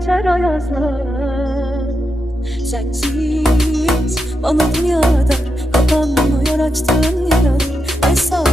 geçer ayazlar. Sensiz bana dünya dar Kapanmıyor açtığın yaralar Hesabını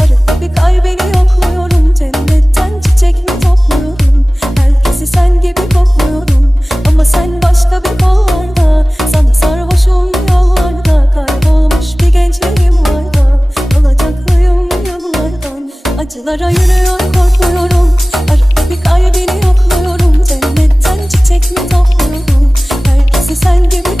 Acılara yürüyor korkmuyorum Arada kalbini yokluyorum. Cennetten çiçek mi topluyorum? Herkesi sen gibi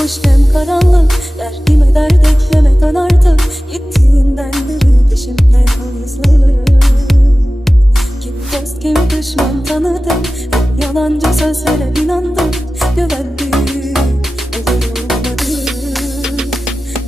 Hem karanlık Derdime dert eklemeden artık Gittiğinden beri peşimde izler Kim dost kim düşman tanıdım Hep yalancı sözlere inandım. Güvendim olur olmadı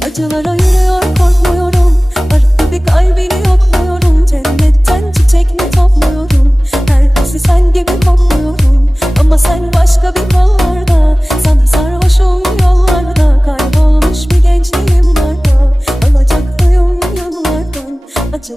Acılara yürüyor korkmuyorum. Arada bir kalbini yokluyorum. Cennetten çiçek mi topluyorum? Herkesi sen gibi kokluyorum Ama sen başka bir kollarda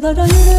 朝朝